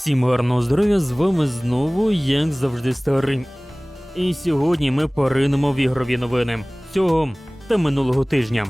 Всім гарного здоров'я, з вами знову, як завжди, старий. І сьогодні ми поринемо в ігрові новини цього та минулого тижня.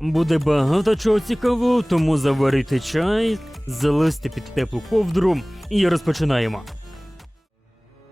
Буде багато чого цікавого, тому заварити чай, залезьте під теплу ковдру і розпочинаємо.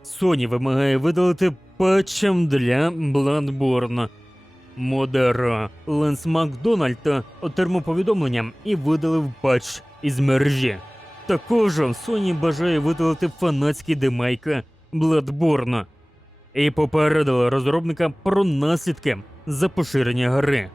Sony вимагає видалити патчем для Bloodborne. Модера Ленс Макдональд отримав повідомлення і видалив патч із мережі. Також Sony бажає видалити фанатські демайка Bloodborne і попередила розробника про наслідки за поширення гри.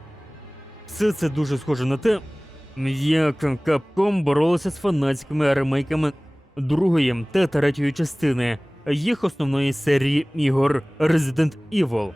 Все це дуже схоже на те, як Capcom боролася з фанатськими ремейками другої та третьої частини їх основної серії ігор Resident Evil.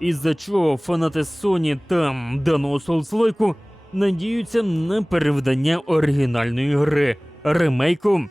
Із-за чого фанати Sony та даного соуслайку надіються на перевдання оригінальної гри, ремейку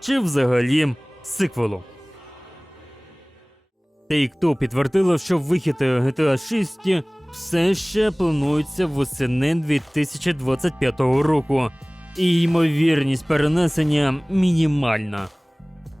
чи взагалі сиквелу. Take-Two підтвердило, що вихід GTA 6 все ще планується восени 2025 року, і ймовірність перенесення мінімальна.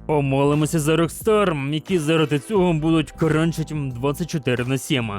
Помолимося за Rockstar, які заради цього будуть кранчити 24 на 7.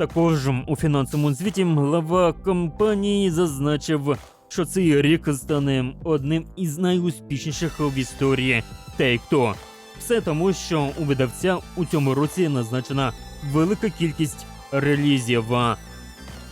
Також у фінансовому звіті глава компанії зазначив, що цей рік стане одним із найуспішніших в історії Take-Two. Все тому, що у видавця у цьому році назначена велика кількість релізів.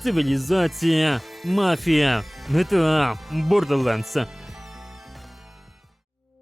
Цивілізація, мафія, GTA, Borderlands.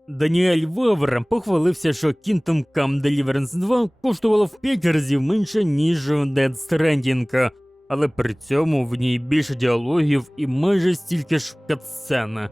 Даніель Вавр похвалився, що Kingdom Come Deliverance 2 коштувало в 5 разів менше, ніж Dead Stranding, але при цьому в ній більше діалогів і майже стільки ж катсцен.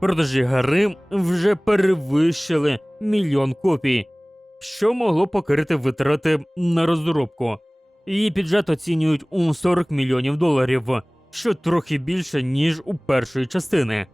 Продажі гри вже перевищили мільйон копій, що могло покрити витрати на розробку. Її бюджет оцінюють у 40 мільйонів доларів, що трохи більше, ніж у першої частини.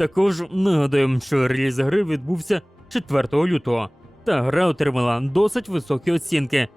Також нагадаємо, що реліз гри відбувся 4 лютого, та гра отримала досить високі оцінки.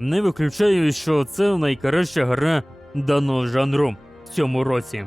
Не виключаю, що це найкраща гра даного жанру в цьому році.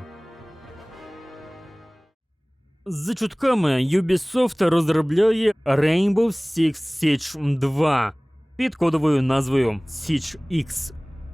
За чутками Ubisoft розробляє Rainbow Six Siege 2 під кодовою назвою Siege X.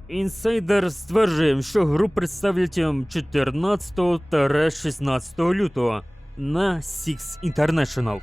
Інсайдер стверджує, що гру представлять 14 та 16 лютого на Six International.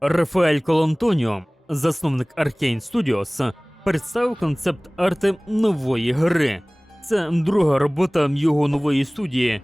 Рафаель Колонтоніо, засновник Arkane Studios, представив концепт арти нової гри. Це друга робота його нової студії.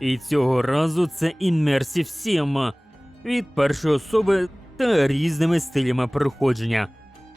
І цього разу це Immersive Sim від першої особи та різними стилями проходження.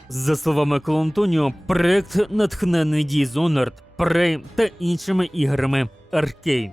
За словами Колонтоніо, проект натхнений Dishonored, Prey та іншими іграми Arkane.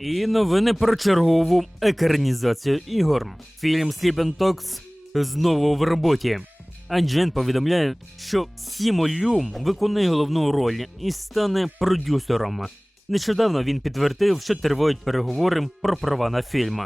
І новини про чергову екранізацію ігор. Фільм Sleep Talks знову в роботі. Анджен повідомляє, що Сімо Люм виконує головну роль і стане продюсером. Нещодавно він підтвердив, що тривають переговори про права на фільм.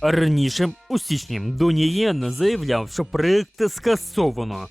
А раніше, у січні, Доні Єн заявляв, що проєкт скасовано.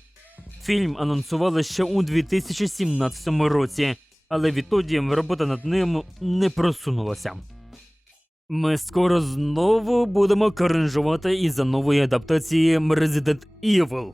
Фільм анонсували ще у 2017 році, але відтоді робота над ним не просунулася. Ми скоро знову будемо кринжувати із-за нової адаптації Resident Evil.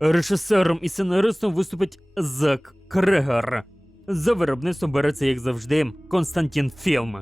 Режисером і сценаристом виступить Зак Крегер. За виробництвом береться, як завжди, Константін Філм.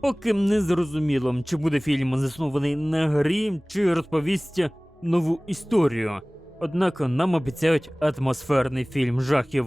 Поки не зрозуміло, чи буде фільм заснований на грі, чи розповість нову історію. Однак нам обіцяють атмосферний фільм жахів.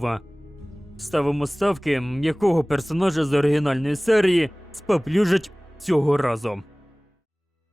Ставимо ставки, якого персонажа з оригінальної серії споплюжать цього разу.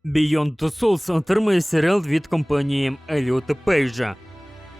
Beyond Two Souls отримує серіал від компанії Еліота Пейджа.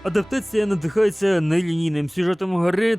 Адаптація надихається нелінійним сюжетом гри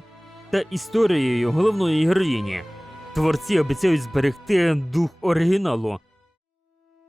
та історією головної героїні. Творці обіцяють зберегти дух оригіналу.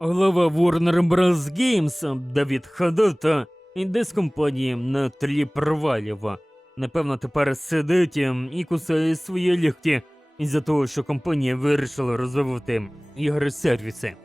Глава Warner Bros. Games Давід Хадота йде з компанії на тлі провалів. Напевно, тепер сидить і кусає свої лікті із-за того, що компанія вирішила розвивати ігри сервіси.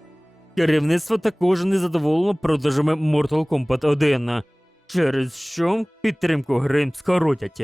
Керівництво також не задоволено продажами Mortal Kombat 1, через що підтримку гри скоротять.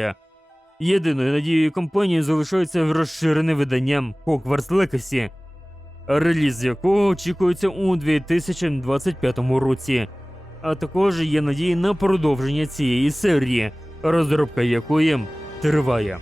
Єдиною надією компанії залишається розширене видання Hogwarts Legacy. реліз якого очікується у 2025 році. А також є надії на продовження цієї серії, розробка якої триває.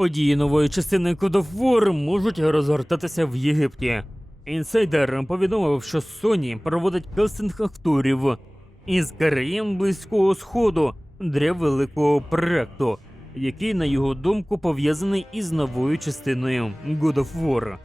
Події нової частини War можуть розгортатися в Єгипті. Інсайдер повідомив, що Sony проводить кастинг акторів із країн Близького Сходу для великого проекту, який, на його думку, пов'язаний із новою частиною God of War.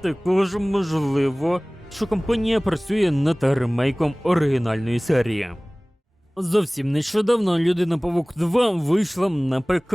Також можливо, що компанія працює над ремейком оригінальної серії. Зовсім нещодавно Людина Павук 2 вийшла на ПК,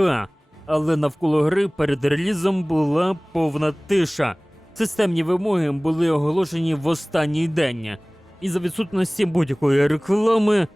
але навколо гри перед релізом була повна тиша. Системні вимоги були оголошені в останній день, і за відсутності будь-якої реклами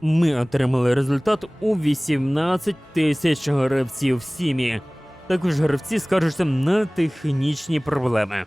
ми отримали результат у 18 тисяч гравців в сім'ї. Також гравці скаржаться на технічні проблеми.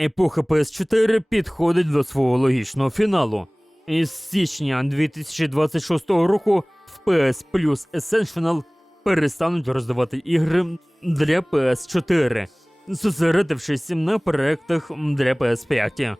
Епоха PS4 підходить до свого логічного фіналу. Із січня 2026 року в PS Plus Essential перестануть роздавати ігри для PS4, зосередившись на проектах для PS5.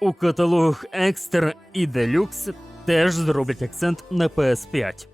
У каталогах Extra і Deluxe теж зроблять акцент на PS5.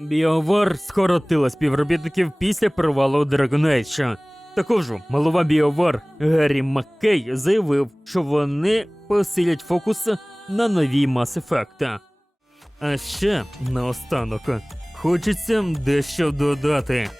BioWare скоротила співробітників після провалу Dragon Age. Також голова BioWare Гаррі Маккей заявив, що вони посилять фокус на новій Mass Effect. А ще наостанок хочеться дещо додати.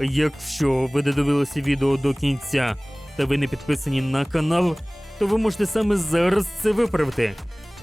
Якщо ви додивилися відео до кінця та ви не підписані на канал, то ви можете саме зараз це виправити.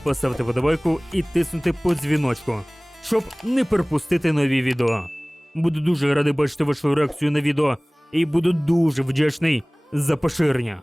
Поставити подобайку і тиснути по дзвіночку, щоб не пропустити нові відео. Буду дуже радий бачити вашу реакцію на відео і буду дуже вдячний за поширення.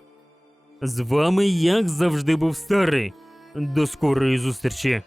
З вами, як завжди, був старий. До скорої зустрічі.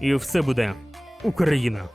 І все буде Україна!